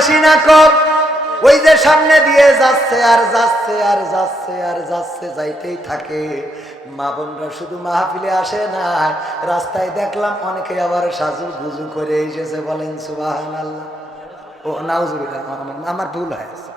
বেশি না কম। ওই যে সামনে দিয়ে যাচ্ছে, আর যাচ্ছে আর যাচ্ছে আর যাচ্ছে, যাইতেই থাকে। মা বোনরা শুধু মাহফিলে আসে না, রাস্তায় দেখলাম অনেকে আবার সাজু গুজু করে এসেছে, বলেন সুবাহান আল্লাহ ও, নাউজুবিল্লাহ, আমার- ভুল হয়েছে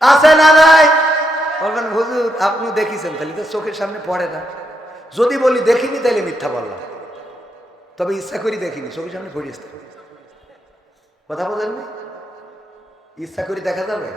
আছে না নাই? বলবেন, হুজুর আপনি দেখিছেন, তাহলে তো চোখের সামনে পড়ে না। যদি বলি দেখিনি, তাহলে মিথ্যা বললাম। তবে ইচ্ছা করি দেখিনি, চোখের সামনে পড়িয়েছে। কথা বলেন না? ইচ্ছা করি দেখা যাবে?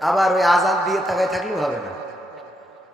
আবার ওই আজাদ দিয়ে তাকায় থাকলেও হবে না।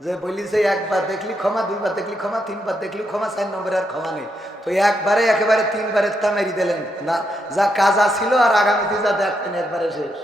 যে বলি যে একবার দেখলি ক্ষমা, দুইবার দেখলি ক্ষমা, তিনবার দেখলি ক্ষমা, চার নম্বরে আর ক্ষমা নেই। তো একবারে একেবারে তিনবারে তামেরি দিলেন। না, যা কাজা ছিল আর আগামীতে যা দেখতেন একবারে শেষ।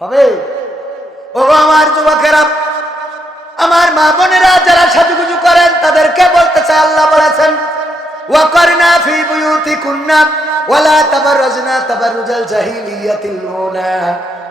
হবে? ও আমার যুবকেরা, আমার মা বোনেরা যারা সাজুগুজু করেন, তাদেরকে বলতে চাই, আল্লাহ বলেছেন ওয়াকরনা ফি বুয়ুতিকুন্না। ওয়ালা তাবাররাজনা তাবাররুজাল জাহিলিয়াতিল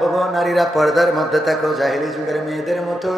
ওগো নারীরা পর্দার মধ্যে থাকো, জাহিলি যুগের মেয়েদের মতো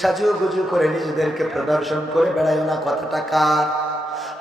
সাজুগুজু করে নিজেদেরকে প্রদর্শন করে বেড়ায় না। কথাটা কার?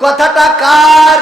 কথাটা কার?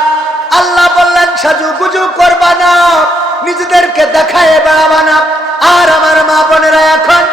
আল্লাহ বললেন সাজুগুজু করবা না, নিজেদেরকে দেখায় বেড়াবা না। আর আমার মা বোনেরা এখন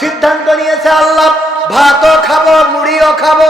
সিদ্ধান্ত নিয়েছে, আল্লাহ ভাতও খাব, মুড়িও খাব।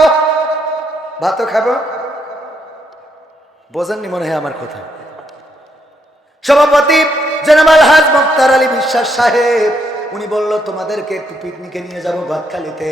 ভাতও খাব? বোঝেননি মনে হয় আমার কথা? সভাপতি জেনারেল হাজ মুক্তার আলী বিশ্বাস সাহেব, উনি বলল, তোমাদেরকে একটু পিকনিকে নিয়ে যাব গাতখালিতে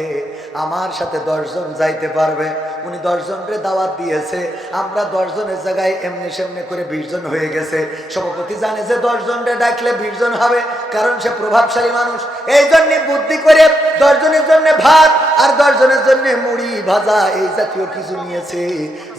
আমার সাথে দশজন যাইতে পারবে। উনি দশজনকে দাওয়াত দিয়েছে। আমরা দশজনের জায়গায় এমনি সেমনি করে বিশ জন হয়ে গেছে। সভাপতি জানে যে দশজনকে ডাকলে বিশ জন হবে, কারণ সে প্রভাবশালী মানুষ। এই জন্য বুদ্ধি করে দশজনের জন্য ভাত আর দশজনের জন্য মুড়ি ভাজা, এই জাতীয় কিছু নিয়েছে।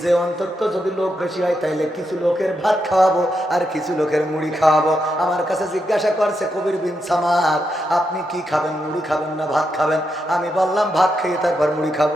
যে অন্তত যদি লোক বেশি হয়, তাইলে কিছু লোকের ভাত খাওয়াবো আর কিছু লোকের মুড়ি খাওয়াবো। আমার কাছে জিজ্ঞাসা করছে কবির বিন সামাদ, আপনি কি খাবেন? মুড়ি খাবেন না ভাত খাবেন? আমি বললাম, ভাত খেয়ে তারপর মুড়ি খাব।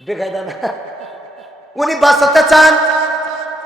বেকায়দা না। উনি বাঁচাতে চান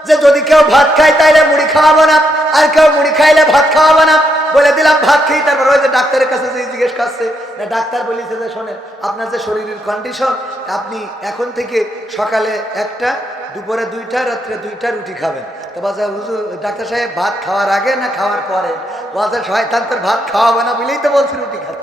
যে যদি কেউ ভাত খায়, তাইলে মুড়ি খাওয়াবো না। আর কেউ মুড়ি খাইলে ভাত খাওয়াবো না। বলে দিলাম, ভাত খেয়ে তারপর ওই যে ডাক্তারের কাছে যে জিজ্ঞেস করছে, না, ডাক্তার বলেছে যে, শোনেন, আপনার যে শরীরের কন্ডিশন আপনি এখন থেকে সকালে একটা, দুপুরে দুইটা, রাত্রে দুইটা রুটি খাবেন। তো বাজা হুজুর, ডাক্তার সাহেব, ভাত খাওয়ার আগে না খাওয়ার পরে? বাজা শয়তান তোর ভাত খাওয়াবে না বলেই তো বলছে রুটি খাবে।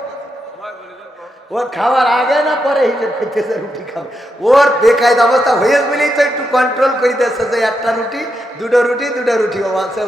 ওর খাওয়ার আগে না পরে হিসেব করতেছে রুটি খাবে। ওর বেকায়দা অবস্থা হয়ে বলেই তো একটু কন্ট্রোল করে দিচ্ছে যে, একটা রুটি, দুটো রুটি দুটো রুটি। ও বলছে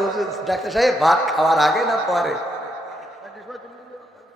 ডাক্তার সাহেব, ভাত খাওয়ার আগে না পরে?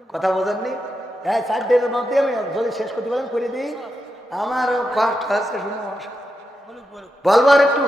কথা বোঝেননি? হ্যাঁ চার চারটের মধ্যে আমি যদি শেষ করতে পারেন করে দিই। আমারও কষ্ট আছে শুনে বলব আর একটু?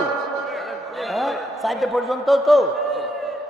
হ্যাঁ চারটে পর্যন্ত তো।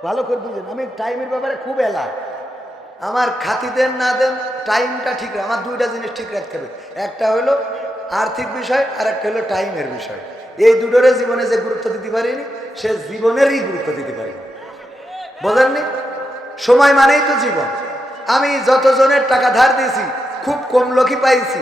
ভালো করে বুঝেন আমি টাইমের ব্যাপারে খুব এলা আমার খাতি দেন না দেন টাইমটা ঠিক রাখ- আমার দুইটা জিনিস ঠিক রাখতে হবে। একটা হলো আর্থিক বিষয় আর একটা হলো টাইমের বিষয়। এই দুটোরে জীবনে যে গুরুত্ব দিতে পারিনি সে জীবনেরই গুরুত্ব দিতে পারিনি। বোঝেননি? সময় মানেই তো জীবন। আমি যতজনের টাকা ধার দিয়েছি, খুব কম লোকই পাইছি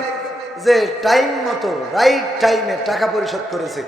যে টাইম মতো রাইট টাইমে টাকা পরিশোধ করেছে।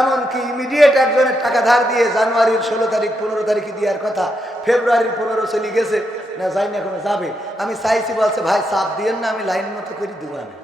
এমনকি ইমিডিয়েট একজনের টাকা ধার দিয়ে জানুয়ারির ষোলো তারিখ, পনেরো তারিখে দেওয়ার কথা, ফেব্রুয়ারির পনেরো চলে গেছে, না যাই না কোনো যাবে। আমি চাইছি, বলছে, ভাই, চাপ দিয়েন না, আমি লাইন মতো করি দেবো আমি।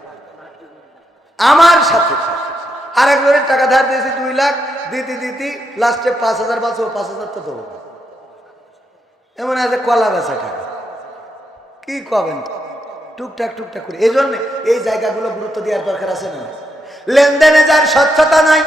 আমার সাথে আর একজনের টাকা ধার দিয়েছি দুই লাখ, দিতে দিতে লাস্টে পাঁচ হাজার পাঁচ পাঁচ হাজার তো দেবো এমন আছে কলা বেচা টাকা। কি কবেন? টুকটাক টুকটাক করে। এই জন্য এই জায়গাগুলো গুরুত্ব দেওয়ার দরকার আছে না? লেনদেনে যার স্বচ্ছতা নাই,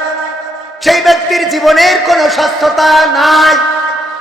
সেই ব্যক্তির জীবনের কোনো স্বচ্ছতা নাই।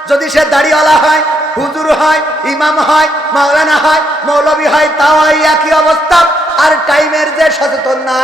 যদি সে দাড়িওয়ালা হয়, হুজুর হয়, ইমাম হয়, মাওলানা হয়, মৌলবী হয়, তাও একই অবস্থা। আর টাইমের যে সচেতন না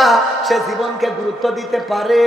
সে জীবনকে গুরুত্ব দিতে পারে।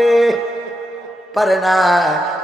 পারে না।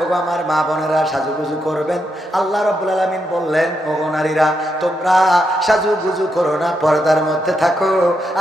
ওগো আমার মা বোনেরা সাজুগুজু করবেন। আল্লাহ রব্বুল আলমিন বললেন, ওগো নারীরা, তোমরা সাজুগুজু করো না, পর্দার মধ্যে থাকো।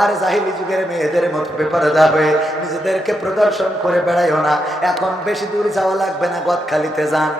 আর জাহিলি যুগের মেয়েদের মতো বেপরদা হয়ে নিজেদেরকে প্রদর্শন করে বেড়াইও না। এখন বেশি দূর যাওয়া লাগবে না, গদখালিতে যান।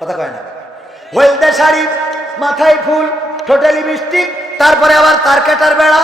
কথা কয় না। হলদে শাড়ি, মাথায় ফুল, ঠোঁটে লিপস্টিক, তারপরে আবার তার কাটার বেড়া।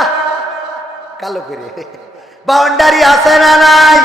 কালো করে। বাউন্ডারি আছে না নাই?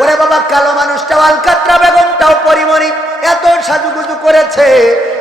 ওরে বাবা, কালো মানুষটাও আলকাত্রা বেগমটাও পরিমণি, এত সাজুগুজু করেছে।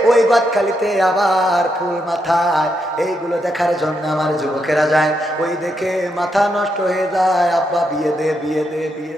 ওই গদখালিতে আবার ফুল মাথায়, এইগুলো দেখার জন্য আমার যুবকেরা যায়। ওই দেখে মাথা নষ্ট হয়ে যায়, আব্বা, বিয়ে দে বিয়ে দে, বিয়ে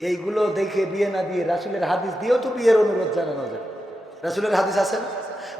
এইগুলো দেখে বিয়ে না দিয়ে রাসুলের হাদিস দিয়েও তো বিয়ের অনুরোধ জানানো যায়। রাসুলের হাদিস আছে না?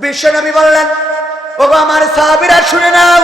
বিশ্বনবী বললেন, ওগো, আমার সাহাবীরা শুনে নাও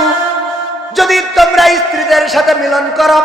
যদি তোমরা স্ত্রীদের সাথে মিলন করো,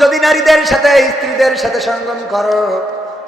যদি নারীদের সাথে স্ত্রীদের সাথে সঙ্গম করো,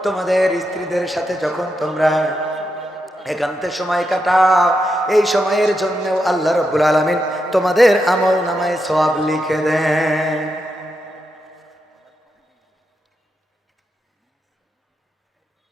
তোমাদের স্ত্রীদের সাথে যখন তোমরা একান্তে সময় কাটাও, এই সময়ের জন্য আল্লাহ রব্বুল আলমিন তোমাদের আমল নামায় সব লিখে দেন।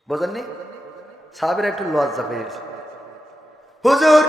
বোঝেননি? সাহাবের একটু লজ্জা পেয়েছে। হুজুর,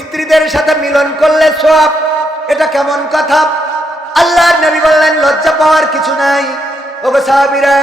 স্ত্রীদের সাথে মিলন করলে সব এটা কেমন কথা? আল্লাহর নবী বললেন, লজ্জা পাওয়ার কিছু নাই। ওগো সাহাবীরা,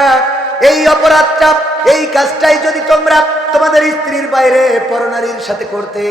এই অপরাধটা, এই কাজটাই যদি তোমরা তোমাদের স্ত্রীর বাইরে পরনারীর সাথে করতে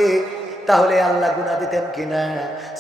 তাহলে আল্লাহ গুণা দিতেন কিনা?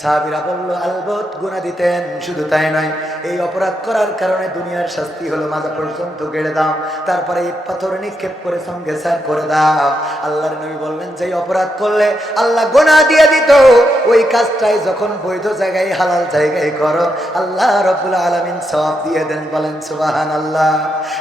সাহাবিরা বলল, আলবত গুণা দিতেন, শুধু তাই নয়। এই অপরাধ করার কারণে দুনিয়ার শাস্তি হলো মাজা পর্যন্ত গেড়ে দাও। তারপরে এই পাথর নিক্ষেপ করে সঙ্গে স্যার করে দাও। আল্লাহর নবী বললেন যে অপরাধ করলে আল্লাহ গোনা দিয়ে দিত, ওই কাজটাই যখন বৈধ জায়গায়, হালাল জায়গায় করো। আল্লাহ রবুল আলমিন সব দিয়ে দেন, বলেন সুবাহান আল্লাহ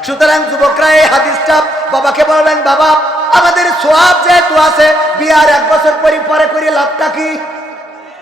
সুতরাং যুবকরা, এই হাদিসটা বাবাকে বলবেন, বাবা আমাদের সোয়াব যেহেতু আছে, বিয়ার এক বছর পরে পরে করে, লাভটা কি?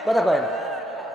কথা কয় না।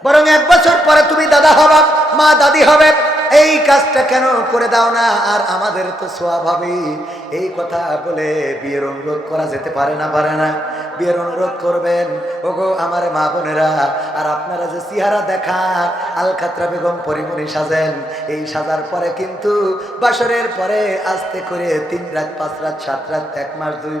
বরং এক বছর পরে তুমি দাদা হবা, মা দাদি হবে এই কাজটা কেন করে দাও না? আর আমাদের তো হবে। এই কথা বলে বিয়ের অনুরোধ করা যেতে পারে না পারে না। বিয়ের অনুরোধ করবেন। ওগো, আমার মা বোনেরা, আর আপনারা যে চেহারা দেখান আলকাতরা বেগম পরিমণি সাজেন, এই সাজার পরে কিন্তু বাসরের পরে আস্তে করে তিন রাত, পাঁচ রাত, সাত রাত, এক মাস, দুই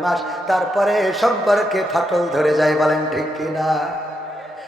মাস, তারপরে সম্পর্কে ফাটল ধরে যায় বলেন ঠিক কিনা?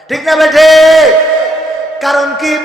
ঠিক না বেঠে? কারণ কি?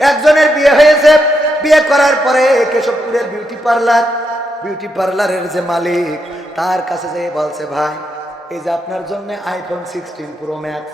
একজনের বিয়ে হয়েছে, বিয়ে করার পরে কেশবপুরের বিউটি পার্লার বিউটি পার্লারের যে মালিক, তার কাছে যে বলছে, ভাই, এই যে আপনার জন্য iPhone sixteen pro max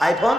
iPhone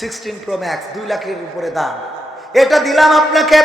sixteen pro max দুই লাখের উপরে দাম। এটা দিলাম আপনাকে।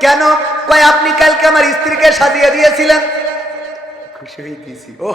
কেন? কয়, আপনি কালকে আমার স্ত্রীকে সাজিয়ে দিয়েছিলেন? খুশি হয়ে দিয়েছি ও,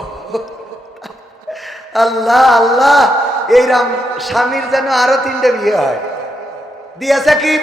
আল্লাহ আল্লাহ, এইরাম স্বামীর যেন আরও তিনটে বিয়ে হয়। দিয়েছে কি?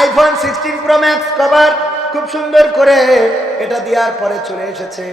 IPhone sixteen pro max cover খুব সুন্দর করে। এটা দেওয়ার পরে চলে এসেছে।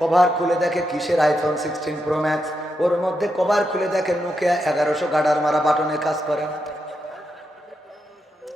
কভার খুলে দেখে কিসের আইফোন সিক্সটিন প্রো ম্যাক্স ওর মধ্যে কভার খুলে দেখে নোকিয়া এগারোশো গাডার মারা বাটনে কাজ করে না।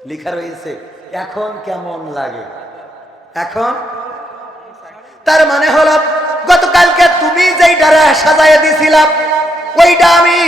লিখা রয়েছে, এখন কেমন লাগে? এখন? তার মানে হলো, গতকালকে তুমি যেই ডারা সাজাইয়া দিছিলাম ওইটা আমি,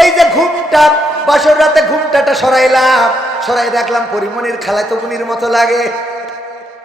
ওই যে ঘুমটা বাসর রাতে ঘুমটাটা সরাইলাম। সরাই দেখলাম পরিমণির খেলায় তো বুনির মতো লাগে।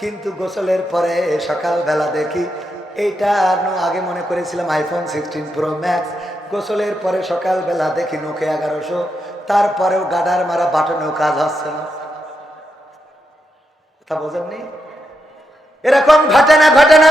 কিন্তু গোসলের পরে সকালবেলা দেখি এইটা আগে মনে করেছিলাম আইফোন সিক্সটিন প্রো ম্যাক্স গোসলের পরে সকালবেলা দেখি নোকে এগারোশো। তারপরেও গাডার মারা বাটনেও কাজ হচ্ছে না। কথা বোঝেননি? এরকম ঘটে না ঘটে না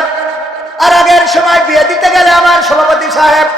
আর আগের সময় বিয়ে দিতে গেলে আমার সভাপতি সাহেব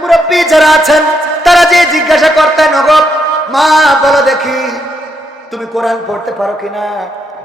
মুরব্বী যারা আছেন, তারা যে জিজ্ঞাসা করতেন, ওগো, মা, বলো দেখি, তুমি কোরআন পড়তে পারো কিনা?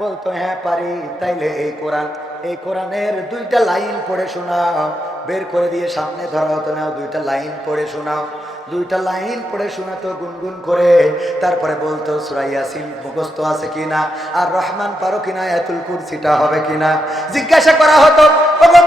বলতো হ্যাঁ পারি। তাইলে এই কোরআন, এই কোরআনের দুইটা লাইন পড়ে শোনাও। বের করে দিয়ে সামনে ধরা হতো না দুইটা লাইন পড়ে শোনাও। দুইটা লাইন পড়ে শোনাতো, গুনগুন করে। তারপরে বলতো সুরাইয়াসিন মুখস্থ আছে কিনা? আর রহমান পারো কিনা? এতুল কুরসিটা হবে কিনা? জিজ্ঞাসা করা হতো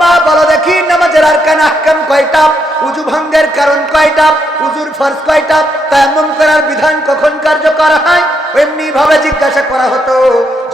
মা, বলো দেখি, নামাজের আর কান কয়টা? উজু ভঙ্গের কারণ কয়টা? উজুর ফরজ কয়টা? তায়াম্মুম করার বিধান কখন কার্যকর হয়? এমনি ভাবে জিজ্ঞাসা করা হতো।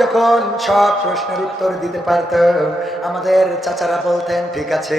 যখন সব প্রশ্নের উত্তর দিতে পারত, আমাদের চাচারা বলতেন, ঠিক আছে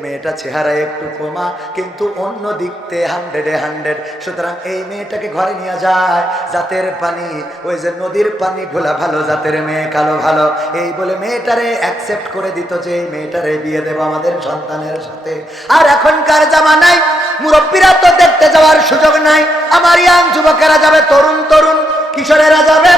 মেয়েটা চেহারা একটু কমা, কিন্তু অন্য দিকতে হান্ড্রেডে হান্ড্রেড সুতরাং এই মেয়েটাকে ঘরে নিয়ে যায়। জাতের পানি, ওই যে নদীর পানি, ভোলা ভালো, জাতের মেয়ে কালো ভালো। এই বলে মেয়েটারে অ্যাকসেপ্ট করে দিত যে, মেয়েটারে বিয়ে দেবো আমাদের সন্তানের সাথে। আর এখনকার জামানায় মুরব্বীরা তো দেখতে যাওয়ার সুযোগ নাই। আমার ইয়াং যুবকেরা যাবে, তরুণ তরুণ, কিশোরেরা যাবে,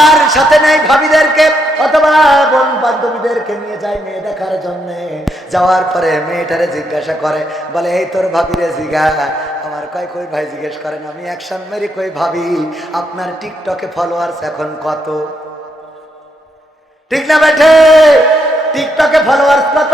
আর সাথে নেই ভাবিদেরকে, অথবা বোন বান্ধবীদেরকে নিয়ে যায় মেয়ে দেখার জন্য। যাওয়ার পরে মেয়েটারে জিজ্ঞাসা করে, বলে, এই তোর ভাবিরে জিগা। আমার কয়, কই ভাই, জিজ্ঞেস করেন আমি অ্যাকশন মেরি কই ভাবি, আপনার টিকটকে ফলোয়ার্স এখন কত? ঠিক না বেঠে? টিকটকে ফলোয়ার্স কত?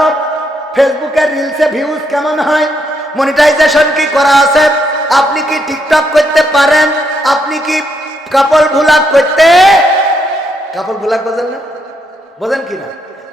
ফেসবুকে রিলসে ভিউজ কেমন হয়? মনিটাইজেশন কি করা আছে? আপনি কি টিকটক করতে পারেন? আপনি কি কাপড় ভুলাক করতে? কাপড় ভুলাক বোঝেন না? বোঝেন কি না?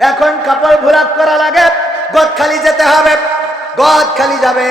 এখন কাপড় ভোলাপ করা লাগে গদখালি যেতে হবে। গদখালি যাবে।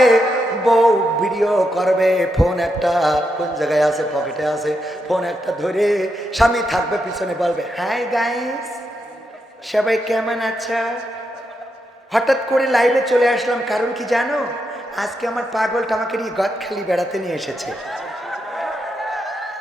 বউ ভিডিও করবে ফোন একটা কোন জায়গায় আছে? পকেটে আছে। ফোন একটা ধরে স্বামী থাকবে, পিছনে বলবে হাই গাইস সবাই কেমন আছো? হঠাৎ করে লাইভে চলে আসলাম, কারণ কি জানো? আজকে আমার পাগলটা আমাকে নিয়ে গদখালি বেড়াতে নিয়ে এসেছে।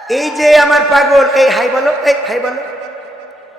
এই যে আমার পাগল, এই, হাই বলো, এই, হাই বলো।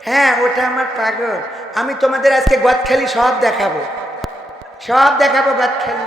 হ্যাঁ ওটা আমার পাগল। আমি তোমাদের আজকে গদখালি সব দেখাবো। সব দেখাবো গদখালি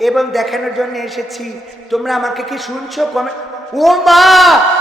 এবং দেখানোর জন্য এসেছি। তোমরা আমাকে কি শুনছো? কমে ও মা,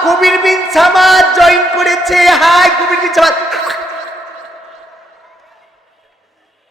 কবির বিন সামাদ জয়েন করেছে। হাই, কবির বিন সামাদ।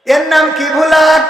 এর নাম কি ভুলাক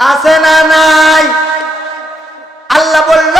আছে না নাই? আল্লাহ বলল,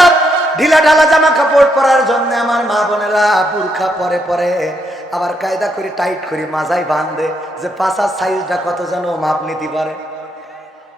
ঢিলা ঢালা জামা কাপড় পরার জন্য আমার মা বোনেরা বুরখা পরে পরে আবার কায়দা করে টাইট করে মাজাই বাঁধে যে পাশার সাইজটা কত যেন মাপ নিতে পারে।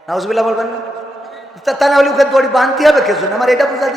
নাউজবিল্লা বলবেন না? হলে হবে আমার এটা বোঝা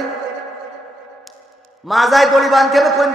হবে কোন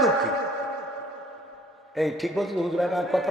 এই ঠিক বলছো কথা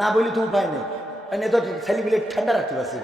না বলি তো ঠান্ডা রাখতে পারছি।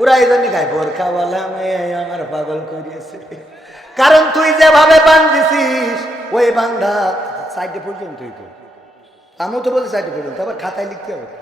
ওরা এই জন্য গায়ে বোরখাওয়ালা মেয়ে আমার পাগল করিয়েছে। কারণ তুই যেভাবে বান্ধিছিস, ওই বান্ধা সাইডে পর্যন্তই তো আমিও তো বলছি সাইডে পর্যন্ত, আবার খাতায় লিখতে হবে।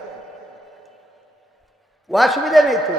ও অসুবিধা নেই তো।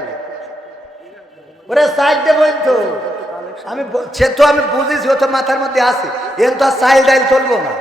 ওরা সাইডে পর্যন্ত। আমি সে তো আমি বুঝেছি, ও তো মাথার মধ্যে আছে। এন তো আর সাইল ডাইল চলবো না।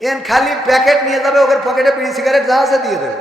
এন খালি প্যাকেট নিয়ে যাবে ওকে পকেটে বিড়ি, সিগারেট যা আছে দিয়ে দেবে।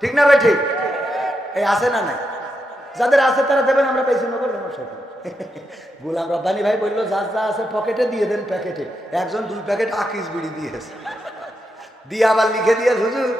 ঠিক না ভাই, ঠিক? এই আছে না নাই? যাদের আছে তারা দেবেন, আমরা পেয়েছি নেব সমস্যা কি? গুলাম রব্বানি ভাই বলল যার যা আছে পকেটে দিয়ে দেন প্যাকেটে একজন দুই প্যাকেট আকিস বিড়ি দিয়েছে। দিয়ে আবার লিখে দিয়ে হুজুর,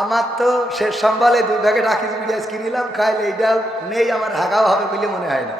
আমার তো শেষ সম্বলে দুই প্যাকেট আকিস বিড়ি আজ কিনিলাম খাইলে এইটাও নেই, আমার হাগাও হবে বলে মনে হয় না।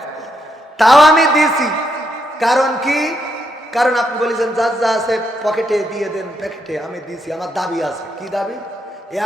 তাও আমি দিছি। কারণ কি? কারণ আপনি বলেছেন যার যা আছে পকেটে দিয়ে দেন প্যাকেটে আমি দিছি, আমার দাবি আছে। কি দাবি?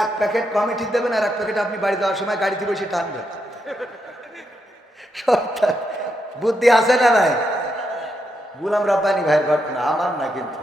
এক প্যাকেট কমিটি দেবেন আর এক প্যাকেট আপনি বাড়ি যাওয়ার সময় গাড়িতে বসে সত্যি। বুদ্ধি আছে না নাই? গুলাম রাব্বানি ভাইয়ের ঘটনা, আমার না কিন্তু।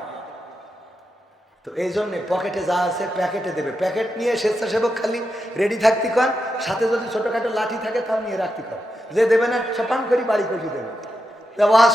তো এই জন্যে পকেটে যা আছে প্যাকেটে দেবে। প্যাকেট নিয়ে স্বেচ্ছাসেবক খালি রেডি থাকতে কন, সাথে যদি ছোটোখাটো লাঠি থাকে তাও নিয়ে রাখতে কন। যে দেবে না সপান করি, বাড়ি কষি দেবে।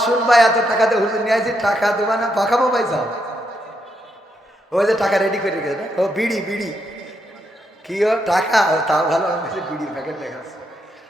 শুনবা এত টাকা দিয়ে হুজুর নিয়ে আসি টাকা দেবে না, পাকাবো ভাই যাও। ওই যে টাকা রেডি করে না? ও বিড়ি বিড়ি। কি ও টাকা? তাও ভালো আমি বলছি, বিড়ির প্যাকেট দেখাচ্ছে।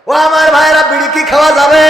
ও আমার ভাইরা বিড়ি কি খাওয়া যাবে?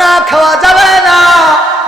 না খাওয়া যাবে না।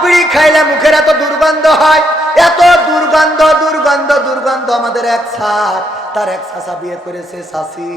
বিড়ি খাইলে মুখের এত দুর্গন্ধ হয়। এত দুর্গন্ধ দুর্গন্ধ দুর্গন্ধ আমাদের এক সার তার এক সাসা বিয়ে করেছে শাসি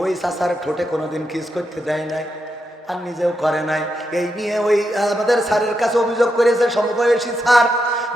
ওই সাসার ঠোঁটে কোনোদিন কিস করতে দেয় নাই আর নিজেও করে নাই। এই নিয়ে ওই আমাদের স্যারের কাছে অভিযোগ করেছে সমবয়সী স্যার।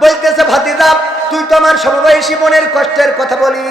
বলতেছে ভাতিদা তুই তো আমার সমবয়সী মনের কষ্টের কথা বলি।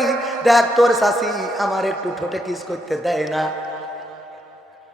দেখ, তোর শাসি আমার একটু ঠোঁটে কিস করতে দেয় না।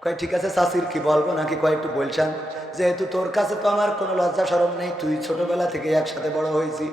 কয়, ঠিক আছে শাসির কি বলব নাকি কয়, একটু বলছেন যেহেতু তোর কাছে তো আমার কোনো লজ্জা সরম নেই, তুই ছোটবেলা থেকে একসাথে বড় হয়েছি।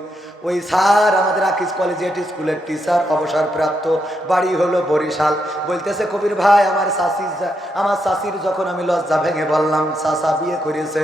ওই স্যার, আমাদের আকিস কলেজিয়েট স্কুলের টিচার, অবসরপ্রাপ্ত, বাড়ি হলো বরিশাল। বলতেছে, কবির ভাই, আমার শাসির আমার শাসির যখন আমি লজ্জা ভেঙে বললাম চাষা বিয়ে করেছে।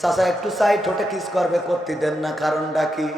চাষা একটু চাই, ঠোঁটে কিস করবে, করতে দেন না, কারণটা কি?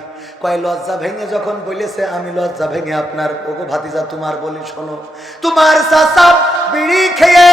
কয়, লজ্জা ভেঙে যখন বলেছে, আমি লজ্জা ভেঙে আপনার, ওগো ভাতিজা, তোমার বলি শোনো, তোমার চাষা বিড়ি খেয়ে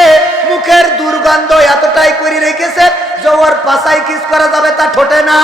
মুখের দুর্গন্ধ এতটাই করে রেখেছে যে ওর পাশায় কিস করা যাবে তা ঠোঁটে না।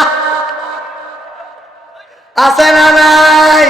আছে না নাই?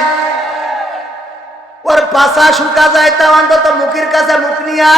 ওর পাশা শুকা যায় তা অন্তত মুখের কাছে মুখ নিয়া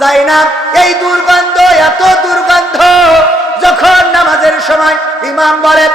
যায় না। এই দুর্গন্ধ, এত দুর্গন্ধ যখন নামাজের সময় ইমাম বলে।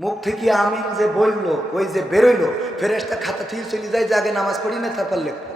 মুখ থেকে আমিন যে বলল, ওই যে বেরোইলো ফেরেস্তা খাতা থেকে চলে যায় যে নামাজ পড়ি না, তারপর লেখো।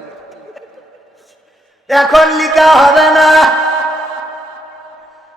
এখন লিখা হবে না।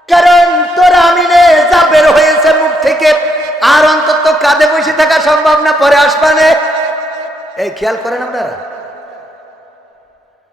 কারণ তোর আমিনে যা বের হয়েছে মুখ থেকে, আর অন্তত কাঁধে বসে থাকা সম্ভব না, পরে আসবানে। এই খেয়াল করেন আপনারা?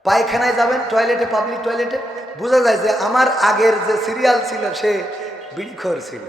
পায়খানায় যাবেন টয়লেটে পাবলিক টয়লেটে বোঝা যায় যে আমার আগের যে সিরিয়াল ছিল, সে বিড়িখর ছিল।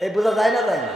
এই বোঝা যায় না যায় না?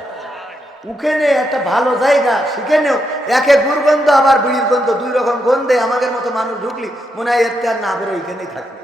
উখেনে একটা ভালো জায়গা, সেখানেও একে দুর্গন্ধ, আবার বিড়ির গন্ধ, দুই রকম গন্ধে আমাদের মতো মানুষ ঢুকলি, মনে হয় এর আর না বেরো এখানেই থাকবে।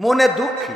মনে দুঃখী।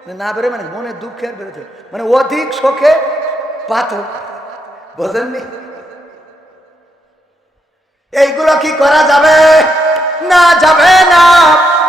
মানে না বেরো মানে মনে দুঃখে আর বেরোতে মানে অধিক শোকে পাথর। বোঝেননি? এইগুলো কি করা যাবে? না যাবে না।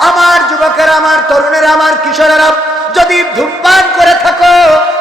আমার যুবকের আমার তরুণের আমার কিশোরেরা যদি ধূমপান করে থাকো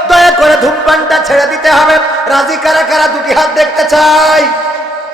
দয়া করে ধূমপানটা ছেড়ে দিতে হবে। রাজি কারা কারা দুটি হাত দেখতে চাই?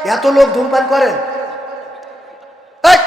এত লোক ধূমপান করে। এই,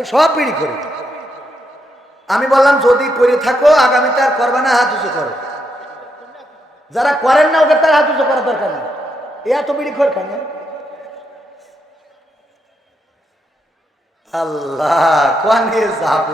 এ সব পিড়ি করে। আমি বললাম যদি করে থাকো আগামীতে আর করবে না হাত উঁচু করো। যারা করেন না ওকে তার হাত উঁচু করা দরকার এ এত বিড়ি খোর আল্লাহ, কোয়ানে যাব?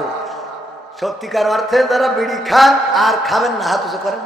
সত্যিকার অর্থে যারা বিড়ি খান আর খাবেন না, হাত করেন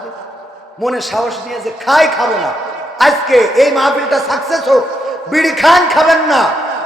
মনে সাহস নিয়ে যে খাই, খাব না। আজকে এই মাহফিলটা সাকসেস হোক। বিড়ি খান, খাবেন না,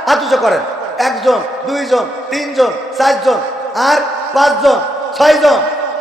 হাত করেন। একজন, দুইজন, তিনজন, চারজন, আর পাঁচজন, ছয়জন,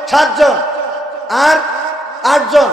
সাতজন, আর আটজন।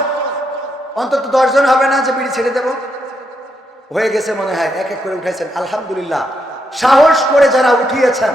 অন্তত দশজন হবে না যে বিড়ি ছেড়ে দেব? হয়ে গেছে মনে হয়, এক এক করে উঠাইছেন। আলহামদুলিল্লাহ। সাহস করে যারা উঠিয়েছেন,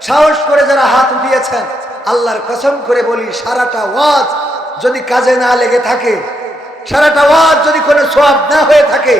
সাহস করে যারা হাত উঠিয়েছেন, আল্লাহর কসম করে বলি, সারাটা ওয়াজ যদি কাজে না লেগে থাকে, সারাটা ওয়াজ যদি কোনো সোয়াব না হয়ে থাকে,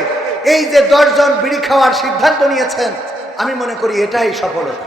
এই যে দশজন বিড়ি খাওয়ার সিদ্ধান্ত নিয়েছেন, আমি মনে করি এটাই সফলতা।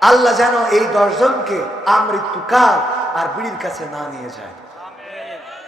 আল্লাহ যেন এই দশজনকে আমৃত্যুকাল আর বিড়ির কাছে না নিয়ে যায়।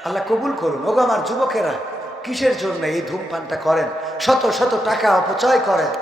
আল্লাহ কবুল করুন। ওগো আমার যুবকেরা, কিসের জন্য এই ধূমপানটা করেন? শত শত টাকা অপচয় করেন।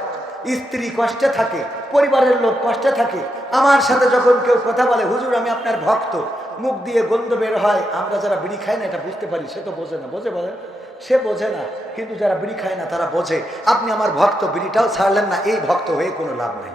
স্ত্রী কষ্টে থাকে, পরিবারের লোক কষ্টে থাকে। আমার সাথে যখন কেউ কথা বলে, হুজুর, আমি আপনার ভক্ত। মুখ দিয়ে গন্ধ বের হয়। আমরা যারা বিড়ি খাই না, এটা বুঝতে পারি, সে তো বোঝে না। বোঝে বলেন সে বোঝে না, কিন্তু যারা বিড়ি খায় না, তারা বোঝে। আপনি আমার ভক্ত, বিড়িটাও ছাড়লেন না, এই ভক্ত হয়ে কোনো লাভ নেই।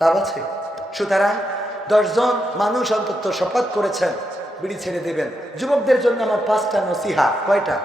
লাভ আছে? সুতরাং দশজন মানুষ অন্তত শপথ করেছেন, বিড়ি ছেড়ে দেবেন। যুবকদের জন্য আমার পাঁচটা নসিহা। কয়টা?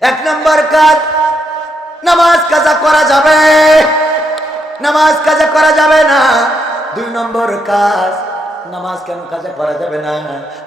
এক নম্বর কাজ নামাজ কাজা করা যাবে? নামাজ কাজা করা যাবে না? দুই নম্বর কাজ, নামাজ কেন কাজা করা যাবে না?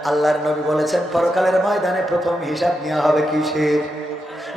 আল্লাহর নবী বলেছেন, পরকালের ময়দানে প্রথম হিসাব নেওয়া হবে কিসের?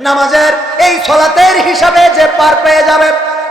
নামাজের, এই সলাতের হিসাবে যে পার পেয়ে যাবে,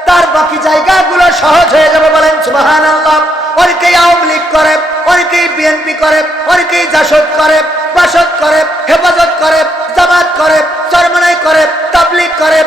তার বাকি জায়গাগুলো সহজ হয়ে যাবে বলেন সুবাহান আল্লাহ অনেকেই আওয়ামী লীগ করে, অনেকেই বিএনপি করে, অনেকেই জাসদ করে, বাসদ করে, হেফাজত করে, জামাত করে, চরমনাই করে তাবলিক করে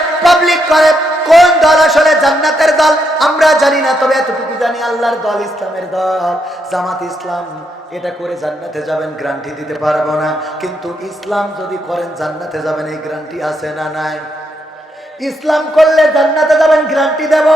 করে কোন দল আসলে জান্নাতের দল? আমরা জানি না, তবে এতটুকু জানি আল্লাহর দল ইসলামের দল। জামাত ইসলাম এটা করে জান্নাতে যাবেন গ্রান্টি দিতে পারব না। কিন্তু ইসলাম যদি করেন, জান্নাতে যাবেন, এই গ্রান্টি আছে না নাই? ইসলাম করলে জান্নাতে যাবেন গ্রান্টি দেব।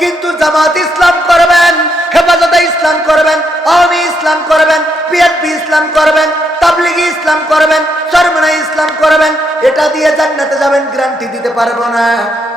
কিন্তু জামাত ইসলাম করবেন হেফাজতে ইসলাম করবেন, আওয়ামী ইসলাম করবেন, বিএনপি ইসলাম করবেন, তাবলিগি ইসলাম করবেন, চরমনা ইসলাম করবেন, এটা দিয়ে জান্নাতে যাবেন, গ্যারান্টি দিতে পারব না।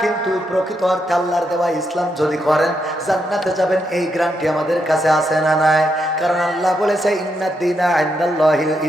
কিন্তু প্রকৃত অর্থে আল্লাহর দেওয়া ইসলাম যদি করেন, জান্নাতে যাবেন, এই গ্যারান্টি আমাদের কাছে আছে না নাই। কারণ আল্লাহ বলেছে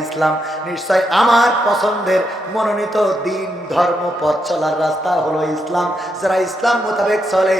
ইসলাম। নিশ্চয় আমার পছন্দের মনোনীত দিন, ধর্ম, পথ চলার রাস্তা হলো ইসলাম। যারা ইসলাম মোতাবেক চলে,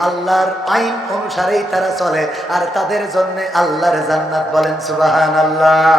আল্লাহর আইন অনুসারেই তারা চলে। আর তাদের জন্য আল্লাহর জান্নাত বলেন সুবাহান আল্লাহ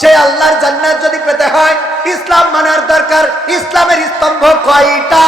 সেই আল্লাহর জান্নাত যদি পেতে হয়, ইসলাম মানার দরকার। ইসলামের স্তম্ভ কয়টা?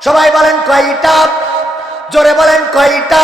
সবাই বলেন কয়টা? জোরে বলেন কয়টা?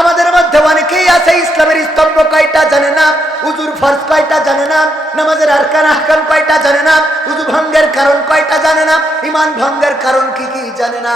আমাদের মধ্যে অনেকেই আছে, ইসলামের স্তম্ভ কয়টা জানে না উজুর ফরজ কয়টা জানে না, নামাজের আরকান আহকাম কয়টা জানে না উজু ভঙ্গের কারণ কয়টা জানে না, ইমান ভঙ্গের কারণ কি কি জানে না?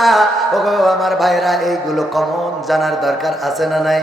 ওগো, আমার ভাইরা এইগুলো কমন জানার দরকার আছে না নাই?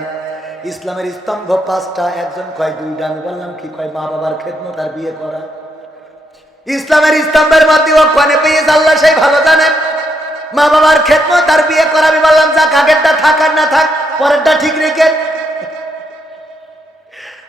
ইসলামের স্তম্ভ পাঁচটা, একজন কয় দুইটা আমি বললাম কি কয়, মা বাবার খেদমত আর বিয়ে করা? ইসলামের স্তম্ভের মধ্যে ও কনে পেয়েছে আল্লাহ সেই ভালো জানে। মা বাবার খেদমত আর বিয়ে করা, আমি বললাম, যাক, আগেরটা থাক আর না থাক পরেরটা ঠিক রেখে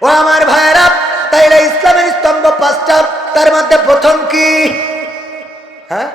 ও আমার ভাইয়েরা, তাইলে ইসলামের স্তম্ভ পাঁচটা, তার মধ্যে প্রথম কি? হ্যাঁ?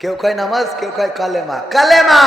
কেউ কয় নামাজ, কেউ খায় কালেমা। কালেমা!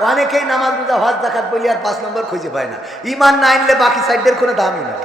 অনেকেই নামাজ রোজা হজ জাকাত বলি আর পাঁচ নম্বর খুঁজে পায় না। ইমান না আনলে বাকি সাইডের কোনো দামই নাই।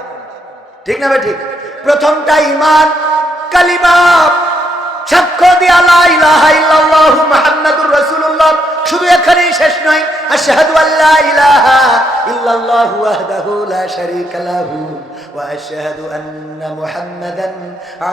ঠিক না ভাই ঠিক প্রথমটা ইমান কালিমা! সাক্ষ্য দিয়া রাসূলুল্লাহ। শুধু এখানেই শেষ নয়, আশহাদু আল্লা ইলাহা ইল্লাল্লাহু ওয়াহদাহু লা শারীকা লাহু ওয়া আশহাদু আন্না মুহাম্মাদান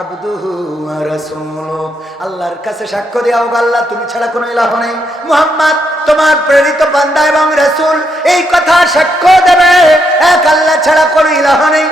আবদুহু ওয়া রাসূলুহু। আল্লাহর কাছে সাক্ষ্য হোক আল্লাহ, তুমি ছাড়া কোনো ইলাহ নেই। মুহাম্মদ, তোমার প্রেরিত বান্দা এবং রাসূল, এই কথা সাক্ষ্য দেবে। এক আল্লাহ ছাড়া কোনো ইলাহ নেই।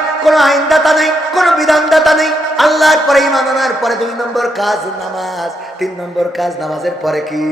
দুই নম্বর কাজ নামাজ, তিন নম্বর কাজ নামাজের পরে কি?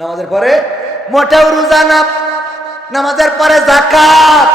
নামাজের পরে মোটাও রোজা না, নামাজের পরে জাকাত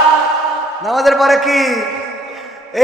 নামাজের পরে কি?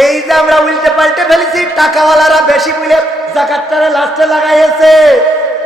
এই যে আমরা উল্টে পাল্টে ফেলেছি, টাকাওয়ালারা বেশি বুঝে জাকাতটারে লাস্টে লাগাইছে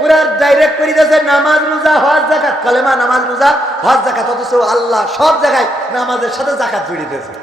ওরা ডাইরেক্ট করে দিয়েছে নামাজ রোজা, হজ জাকাত কালেমা, নামাজ রোজা, হজ জাকাত অথচ আল্লাহ সব জায়গায় নামাজের সাথে জাকাত দিয়েছে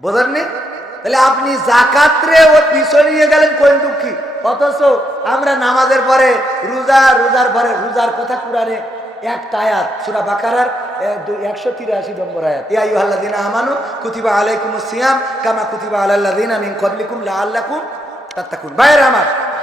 বোঝেননি? তাহলে আপনি জাকাত রে ও পিছনে নিয়ে গেলেন কোন দুঃখী? অথচ আমরা নামাজের পরে, রোজা, রোজার পরে, রোজার কথা আয়াত, সুরা বাকারার একশো তিরাশি নম্বর আমানু কুতিবা আলাইকুমুস সিয়াম কুতিবা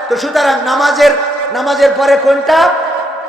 তো সুতরাং নামাজের নামাজের পরে কোনটা?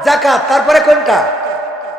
জাকাত, তারপরে কোনটা?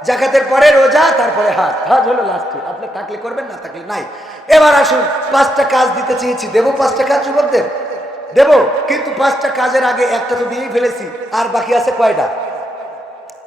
জাকাতের পরে রোজা, তারপরে হাজ। হাজ হলো লাস্টে আপনি থাকলে করবেন, না থাকলে নাই। এবার আসুন, পাঁচটা কাজ দিতে চেয়েছি। দেবো পাঁচটা কাজ, যুবকদের? দেবো, কিন্তু পাঁচটা কাজের আগে একটা তো দিয়েই ফেলেছি। আর বাকি আছে কয়টা?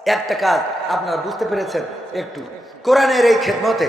একটা কাজ, আপনারা বুঝতে পেরেছেন একটু। কোরআনের এই খেদমতে,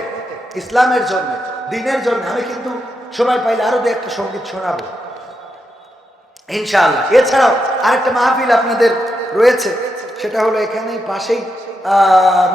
ইসলামের জন্য, দিনের জন্য আমি কিন্তু সময় পাইলে আরও দু একটা সংগীত শোনাবো। ইনশাআল্লাহ। এছাড়াও আরেকটা মাহফিল আপনাদের রয়েছে। সেটা হলো এখানেই পাশেই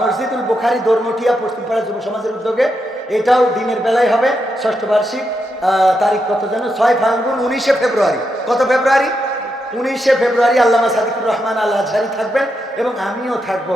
মসজিদুল বুখারি, দর্মটিয়া পশ্চিমপাড়া যুব সমাজের উদ্যোগে। এটাও দিনের বেলায় হবে, ষষ্ঠ বার্ষিক তারিখ কত যেন? ছয় ফাল্গুন, উনিশে ফেব্রুয়ারি। কত ফেব্রুয়ারি? উনিশে ফেব্রুয়ারি আল্লামা সাদিকুর রহমান আল আজহারি থাকবেন এবং আমিও থাকব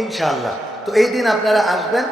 ইনশাআল্লাহ। তো এই দিন আপনারা আসবেন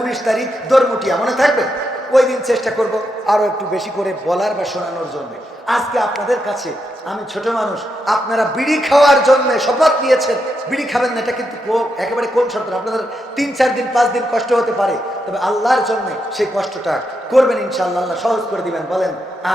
উনিশ তারিখ, দর্মটিয়া, মনে থাকবেন ওই দিন চেষ্টা করব আরও একটু বেশি করে বলার বা শোনানোর জন্য। আজকে আপনাদের কাছে আমি ছোট মানুষ, আপনারা বিড়ি খাওয়ার জন্য শপথ নিয়েছেন। বিড়ি খাবেন না, এটা কিন্তু একেবারে কোন শর্ত আপনাদের তিন, চার দিন, পাঁচ দিন কষ্ট হতে পারে। তবে আল্লাহর জন্য সেই কষ্টটা করবেন ইনশাআল্লাহ, আল্লাহ সহজ করে দিবেন, বলেন,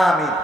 আমিন।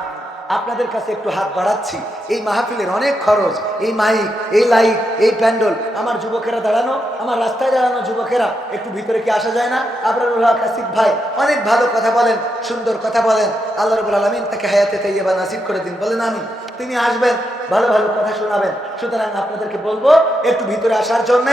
আপনাদের কাছে একটু হাত বাড়াচ্ছি। এই মাহফিলের অনেক খরচ, এই মাইক, এই লাইট, এই প্যান্ডল, আমার যুবকেরা দাঁড়ানো, আমার রাস্তায় দাঁড়ানো যুবকেরা, একটু ভিতরে কি আসা যায় না? আপনার কাসিফ ভাই, অনেক ভালো কথা বলেন, সুন্দর কথা বলেন। আল্লাহ রবুল আলমিন তাকে হায়াতে তাইয়ে বা নাসিব করে দিন, বলেন আমি তিনি আসবেন, ভালো ভালো কথা শোনাবেন। সুতরাং আপনাদেরকে বলব, একটু ভিতরে আসার জন্য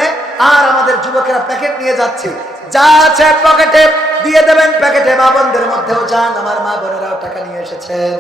আর আমাদের যুবকেরা প্যাকেট নিয়ে যাচ্ছে। যা আছে প্যাকেটে দিয়ে দেবেন প্যাকেটে। মা বোনদের মধ্যেও যান, আমার মা বোনেরাও টাকা নিয়ে এসেছেন।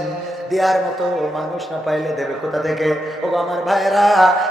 দেওয়ার মতো মানুষ না পাইলে দেবে কোথা থেকে? ও আমার ভাইয়েরা,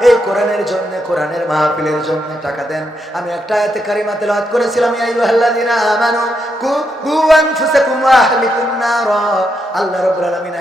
এই কোরআনের জন্য, কোরআনের মাহফিলের জন্য টাকা দেন। আমি একটা আয়াতে কারিমা তেলাওয়াত করেছিলাম, ইয়া আইয়ুহাল্লাযীনা আমানু কু আল্লাহ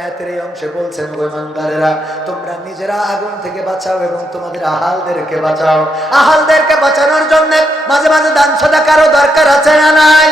আয়াতের এই অংশে বলছেন তোমরা নিজেরা আগুন থেকে বাঁচাও এবং তোমাদের আহালদেরকে বাঁচাও। আহালদেরকে বাঁচানোর জন্য মাঝে মাঝে দান সদাকারও দরকার আছে না নাই?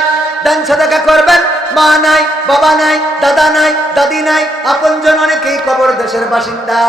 দান সদাকা করবেন। মা নাই, বাবা নাই, দাদা নাই, দাদি নাই, আপনজন অনেকেই কবর দেশের বাসিন্দা।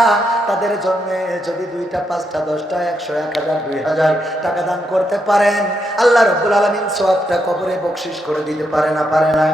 তাদের জন্য যদি দুইটা, পাঁচটা, দশটা, একশো, এক হাজার, দুই হাজার টাকা দান করতে পারেন, আল্লাহ রব্বুল আলমিন সবটা কবরে বকশিস করে দিতে পারে না পারে না।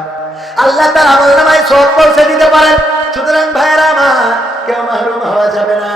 আল্লাহ তার আমল নামায় সব পৌঁছে দিতে পারেন। সুতরাং ভাইয়েরা আমার, কেউ মাহরুম হওয়া যাবে না।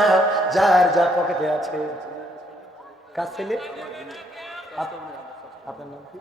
যার যা পকেটে আছে। কাজ ছেলে? আপনার নাম কি?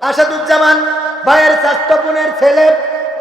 আসাদুজ্জামান ভাইয়ের স্বাস্থ্য বোনের ছেলে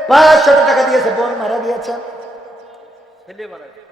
পাঁচশত টাকা দিয়েছে বোন মারা গিয়েছে।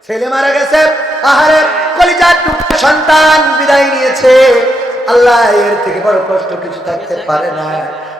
ছেলে মারা গেছে আহারে কলিজার সন্তান বিদায় নিয়েছে। আল্লাহ এর থেকে বড় কষ্ট কিছু থাকতে পারে না।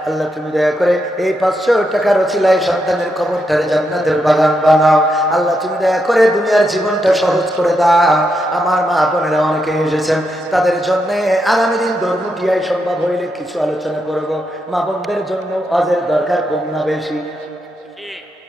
আল্লাহ তুমি দয়া করে এই পাঁচশো টাকার ওছিলায় সন্তানের কবরটারে জান্নাতের বাগান বানাও। আল্লাহ তুমি দয়া করে দুনিয়ার জীবনটা সহজ করে দাও। আমার মা বোনেরা অনেকে এসেছেন, তাদের জন্য আগামী দিন ধর্মটিয়াই সম্ভব হইলে কিছু আলোচনা করব। মা বোনদের জন্য অজের দরকার কম না বেশি?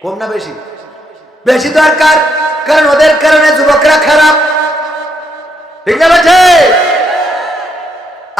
কম না বেশি? বেশি দরকার, কারণ ওদের কারণে যুবকরা খারাপ। ঠিক না বেঠে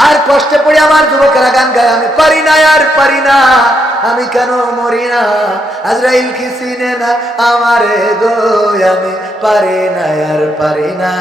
আর কষ্টে পড়ে আমার যুবকেরা গান গায়, আমি পারি না, আর পারি না, আমি কেন মরি না? আজরাইল কি চিনে না আমারে আমি পারি না, আর পারি না।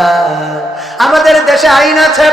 আমাদের দেশে আইন আছে,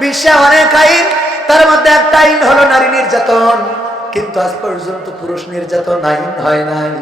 বিশ্বে অনেক আইন, তার মধ্যে একটা আইন হলো নারী নির্যাতন। কিন্তু আজ পর্যন্ত পুরুষ নির্যাতন আইন হয় নাই।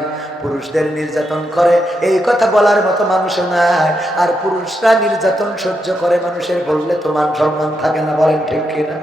পুরুষদের নির্যাতন করে, এই কথা বলার মতো মানুষ নাই। আর পুরুষরা নির্যাতন সহ্য করে, মানুষের বললে তো মান সম্মান থাকে না, বলেন ঠিক কিনা?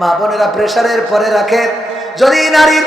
মা বোনেরা প্রেশারের পরে রাখে, যদি নারীর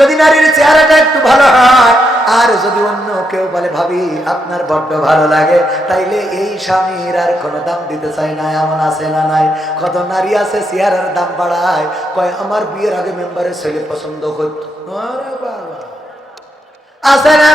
যদি নারীর চেহারাটা একটু ভালো হয়, আর যদি অন্য কেউ বলে, ভাবি, আপনার বড্ড ভালো লাগে। তাইলে এই স্বামীর আর কোনো দাম দিতে চায় না, এমন আছে না নাই। কত নারী আছে, চেহারার দাম বাড়ায়। কয়, আমার বিয়ের আগে মেম্বারের ছেলে পছন্দ করতো। আছে না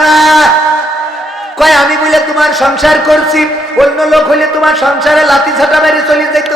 কয়, আমি বলে তোমার সংসার করছি, অন্য লোক হলে তোমার সংসারে লাঠি ছাটা মেরে চলে যেত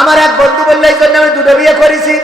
আমার এক বন্ধু বললে আমি দুটো বিয়ে করেছি।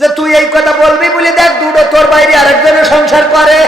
যে তুই এই কথা বলবি বলে দেখ, দুটো তোর বাইরে আরেকজনের সংসার করে।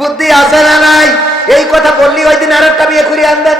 বুদ্ধি আছে না নাই? এই কথা বললি, ওই দিন আরেকটা বিয়ে করে আনবেন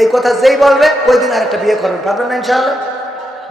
এই কথা যেই বলবে, ওই দিন আরেকটা বিয়ে করবেন পারবেন না ইনশাল্লাহ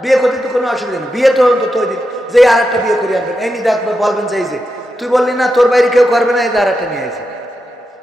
বিয়ে করতে তো কোনো অসুবিধা নেই। বিয়ে তো অন্তত ওই দিন যে আরেকটা বিয়ে করে আনবেন এই নিয়ে দেখবে বলবেন যে এই যে তুই বললি না তোর বাইরে কেউ করবে না, এই দাঁড়াটা নিয়ে আসে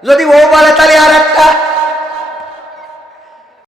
যদি ও বলে তাহলে আর একটা